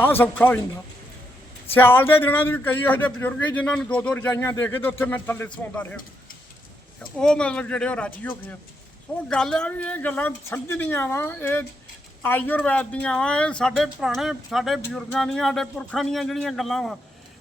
ਆਹ ਸੌਖਾ ਹੋ ਜਾਂਦਾ। ਸਿਆਲ ਦੇ ਦਿਨਾਂ 'ਚ ਵੀ ਕਈ ਇਹੋ ਜਿਹੇ ਬਜ਼ੁਰਗ ਸੀ ਜਿਨ੍ਹਾਂ ਨੂੰ ਦੋ ਦੋ ਰਜਾਈਆਂ ਦੇ ਕੇ ਤੇ ਉੱਥੇ ਮੈਂ ਥੱਲੇ ਸੌਂਦਾ ਰਿਹਾ। ਤੇ ਉਹ ਮਤਲਬ ਜਿਹੜੇ ਉਹ ਰਾਜੀ ਹੋ ਗਏ ਆ। ਉਹ ਗੱਲ ਆ ਵੀ ਇਹ ਗੱਲਾਂ ਸਮਝਦੀਆਂ ਵਾ, ਇਹ ਆਯੁਰਵੈਦ ਦੀਆਂ ਵਾ, ਇਹ ਸਾਡੇ ਪੁਰਾਣੇ ਸਾਡੇ ਬਜ਼ੁਰਗਾਂ ਦੀਆਂ, ਸਾਡੇ ਪੁਰਖਾਂ ਦੀਆਂ ਜਿਹੜੀਆਂ ਗੱਲਾਂ ਵਾ।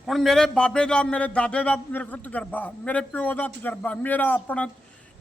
ਹੁਣ ਮੇਰੇ ਬਾਬੇ ਦਾ, ਮੇਰੇ ਦਾਦੇ ਦਾ ਮੇਰੇ ਕੋਲ ਤਜਰਬਾ, ਮੇਰੇ ਪਿਓ ਦਾ ਤਜਰਬਾ, ਮੇਰਾ ਆਪਣਾ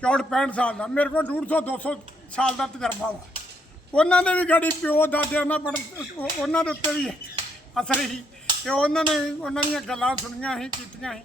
64 65 ਸਾਲ ਦਾ, ਮੇਰੇ ਕੋਲ 150 200 ਸਾਲ ਦਾ ਤਜਰਬਾ ਵਾ। ਉਹਨਾਂ ਦੇ ਵੀ ਗਾੜੀ ਪਿਓ ਦਾਦੇ ਉਹਨਾਂ ਬੜ ਉਹ- ਉਹਨਾਂ ਦੇ ਉੱਤੇ ਵੀ ਅਸਰ ਹੀ ਤੇ ਉਹਨਾਂ ਨੇ ਉਹਨਾਂ ਦੀਆਂ ਗੱਲਾਂ ਸੁਣੀਆਂ ਸੀ, ਕੀਤੀਆਂ ਸੀ।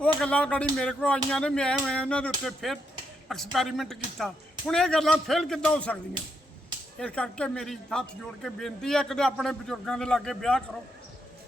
ਉਹ ਗੱਲਾਂ ਗਾੜੀ ਮੇਰੇ ਕੋਲ ਆਈਆਂ ਨੇ, ਮੈਂ ਮੈਂ ਉਹਨਾਂ ਦੇ ਉੱਤੇ ਫਿਰ ਐਕਸਪੈਰੀਮੈਂਟ ਕੀਤਾ। ਹੁਣ ਇਹ ਗੱਲਾਂ ਫੇਲ ਕਿੱਦਾਂ ਹੋ ਸਕਦੀਆਂ? ਇਸ ਕਰਕੇ ਮੇਰੀ ਹੱਥ ਜੋੜ ਕੇ ਬੇਨਤੀ ਹੈ ਕਿ ਆਪਣੇ ਬਜ਼ੁਰਗਾਂ ਦੇ ਲਾਗੇ ਵਿਆਹ ਕਰੋ।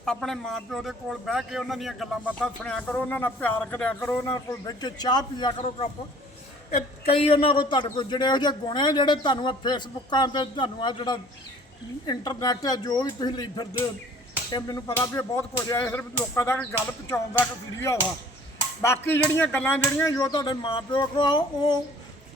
ਆਪਣੇ ਮਾਪਿਓ ਦੇ ਕੋਲ ਬਹਿ ਕੇ ਉਹਨਾਂ ਦੀਆਂ ਗੱਲਾਂ ਬਾਤਾਂ ਸੁਣਿਆ ਕਰੋ, ਉਹਨਾਂ ਨਾਲ ਪਿਆਰ ਕਰਿਆ ਕਰੋ, ਉਹਨਾਂ ਕੋਲ ਬਹਿ ਕੇ ਚਾਹ ਪੀਆ ਕਰੋ ਕੱਪ। ਇਹ ਕਈ ਉਹਨਾਂ ਕੋਲ ਤੁਹਾਡੇ ਕੋਲ ਜਿਹੜੇ ਇਹੋ ਜਿਹੇ ਗੁਣ ਹੈ, ਜਿਹੜੇ ਤੁਹਾਨੂੰ ਆ ਫੇਸਬੁੱਕਾਂ ਤੇ ਤੁਹਾਨੂੰ ਆ ਜਿਹੜਾ ਇੰਟਰਨੈਟ ਹੈ, ਜੋ ਵੀ ਤੁਸੀਂ ਲਈ ਫਿਰਦੇ ਹੋ, ਇਹ ਮੈਨੂੰ ਪਤਾ ਵੀ ਇਹ ਬਹੁਤ ਕੁਝ ਹੈ, ਇਹ ਸਿਰਫ ਲੋਕਾਂ ਤੱਕ ਗੱਲ ਪਹੁੰਚਾਉਣ ਦਾ ਇੱਕ ਜ਼ਰੀਆ ਵਾ। ਬਾਕੀ ਜਿਹੜੀਆਂ ਗੱਲਾਂ ਜਿਹੜੀਆਂ ਜੋ ਤੁਹਾਡੇ ਮਾਪਿਓ ਕੋ ਉਹ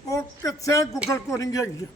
ਉਹ ਕਿਸੇ ਗੂਗਲ ਕੋ ਨਹੀਂ ਹੈਗੀ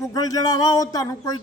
ਗੂਗਲ ਜਿਹੜਾ ਵਾ, ਉਹ ਤੁਹਾਨੂੰ ਕੋਈ,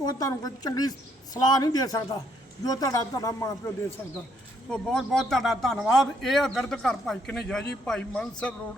ਉਹ ਤੁਹਾਨੂੰ ਕੋਈ ਚੰਗੀ ਸਲਾਹ ਨਹੀਂ ਦੇ ਸਕਦਾ, ਜੋ ਤੁਹਾਡਾ ਤੁਹਾਡਾ ਮਾਂ ਪਿਓ ਦੇ ਸਕਦਾ। ਉਹ ਬਹੁਤ ਬਹੁਤ ਤੁਹਾਡਾ ਧੰਨਵਾਦ। ਇਹ ਆ ਘਰ ਭਾਈ ਕਨੇਜਾ ਜੀ, ਭਾਈ ਮਨਸਰ ਰੋਡ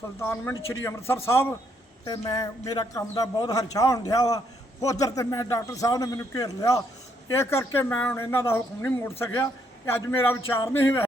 ਸੁਲਤਾਨਮੰਡ ਸ਼੍ਰੀ ਅੰਮ੍ਰਿਤਸਰ ਸਾਹਿਬ ਤੇ ਮੈਂ, ਮੇਰਾ ਕੰਮ ਦਾ ਬਹੁਤ ਹਰਸ਼ਾ ਹੋਣ ਡਿਆ ਵਾ। ਉਧਰ ਤੇ ਮੈਂ ਡਾਕਟਰ ਸਾਹਿਬ ਨੇ ਮੈਨੂੰ ਘੇਰ ਲਿਆ। ਇਹ ਕਰਕੇ ਮੈਂ ਹੁਣ ਇਹਨਾਂ ਦਾ ਹੁਕਮ ਨਹੀਂ ਮੋੜ ਸਕਿਆ। ਅੱਜ ਮੇਰਾ ਵਿਚਾਰ ਨਹੀਂ ਹੋਇਆ